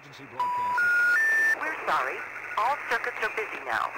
emergency broadcasting. We're sorry. All circuits are busy now.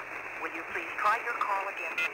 Will you please try your call again later?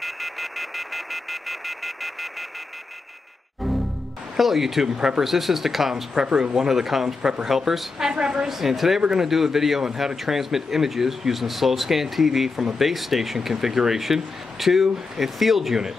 Hello YouTube and preppers, this is the comms prepper, one of the comms prepper helpers. Hi preppers. And today we're going to do a video on how to transmit images using slow scan TV from a base station configuration to a field unit.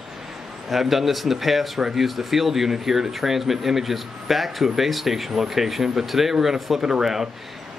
I've done this in the past where I've used the field unit here to transmit images back to a base station location, but today we're going to flip it around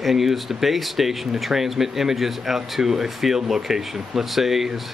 and use the base station to transmit images out to a field location. Let's say it's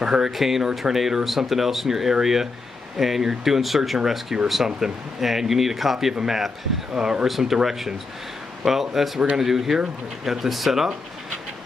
a hurricane or a tornado or something else in your area and you're doing search and rescue or something and you need a copy of a map uh, or some directions. Well, that's what we're going to do here. We've got this set up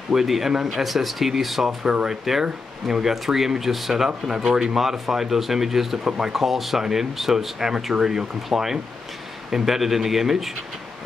with the MMSSTV software right there. And we've got three images set up and I've already modified those images to put my call sign in so it's amateur radio compliant embedded in the image.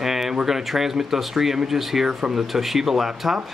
And we're going to transmit those three images here from the Toshiba laptop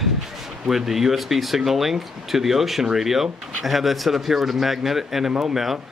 with the USB SignaLink to the Wouxun radio. I have that set up here with a magnetic NMO mount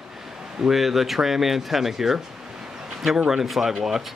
with a tram antenna here. And we're running 5 watts.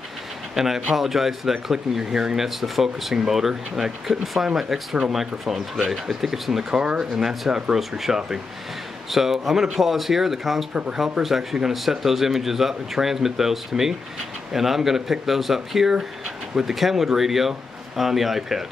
And I apologize for that clicking you're hearing. That's the focusing motor. And I couldn't find my external microphone today. I think it's in the car, and that's out grocery shopping. So I'm going to pause here. The Comms Prepper Helper is actually going to set those images up and transmit those to me. And I'm going to pick those up here with the Kenwood radio on the iPad.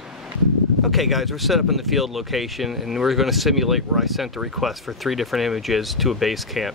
Okay guys, we're set up in the field location and we're going to simulate where I sent a request for three different images to a base camp.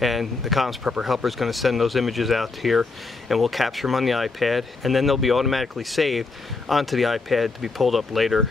And the comms prepper helper is going to send those images out here and we'll capture them on the iPad and then they'll be automatically saved onto the iPad to be pulled up later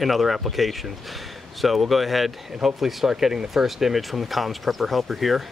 in other applications. So we'll go ahead and hopefully start getting the first image from the comms prepper helper here,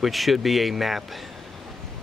which should be a map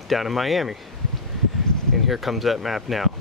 down in Miami. And here comes that map now.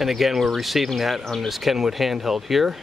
And again, we're receiving that on this Kenwood handheld here,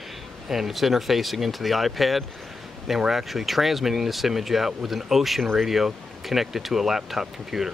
and it's interfacing into the iPad. And we're actually transmitting this image out with an Wouxun radio connected to a laptop computer.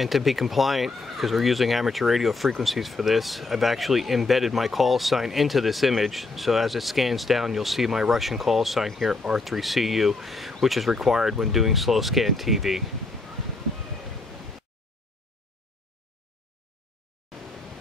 And to be compliant, because we're using amateur radio frequencies for this, I've actually embedded my call sign into this image. So as it scans down, you'll see my Russian call sign here, R3CU, which is required when doing slow scan TV.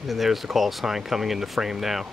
And there's the call sign coming into frame now.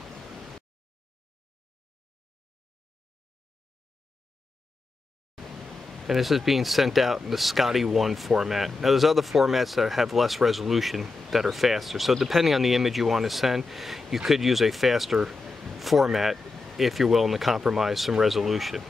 And this is being sent out in the Scottie 1 format. Now there's other formats that have less resolution that are faster. So depending on the image you want to send, you could use a faster format if you're willing to compromise some resolution.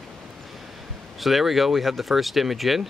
So there we go, we have the first image in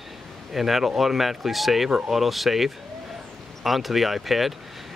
and that'll automatically save or auto save onto the iPad.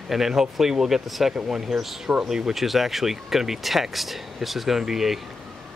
And then hopefully we'll get the second one here shortly, which is actually going to be text. This is going to be a,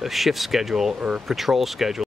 a shift schedule or patrol schedule.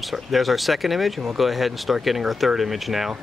I'm sorry, there's our second image and we'll go ahead and start getting our third image now.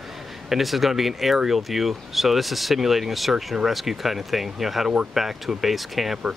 And this is going to be an aerial view, so this is simulating a search and rescue kind of thing, you know, how to work back to a base camp or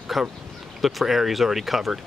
look for areas already covered.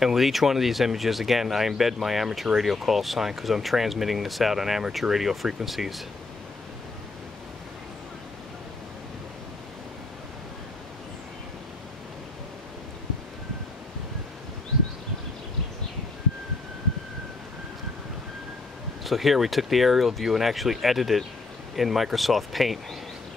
And with each one of these images, again, I embed my amateur radio call sign because I'm transmitting this out on amateur radio frequencies. So here we took the aerial view and actually edited it in Microsoft Paint,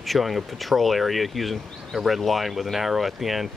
showing a patrol area using a red line with an arrow at the end,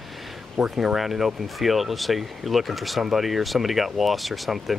working around an open field. Let's say you're looking for somebody or somebody got lost or something.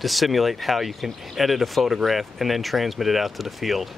To simulate how you can edit a photograph and then transmit it out to the field.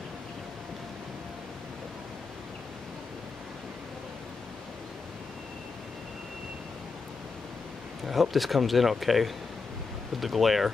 I hope this comes in okay with the glare.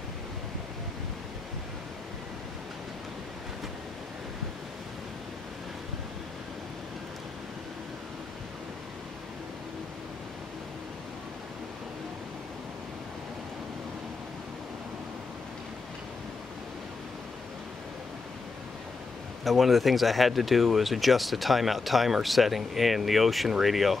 Now, one of the things I had to do was adjust the timeout timer setting in the Wouxun radio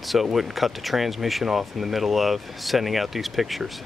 so it wouldn't cut the transmission off in the middle of sending out these pictures.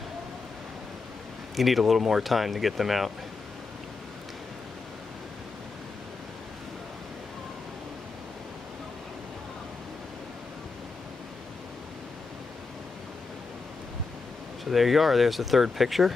You need a little more time to get them out. So there you are, there's the third picture.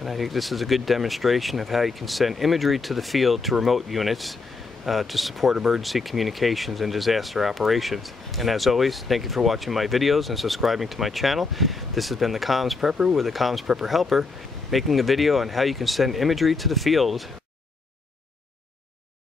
And I think this is a good demonstration of how you can send imagery to the field to remote units uh, to support emergency communications and disaster operations. And as always, thank you for watching my videos and subscribing to my channel. This has been the Comms Prepper with the Comms Prepper Helper, making a video on how you can send imagery to the field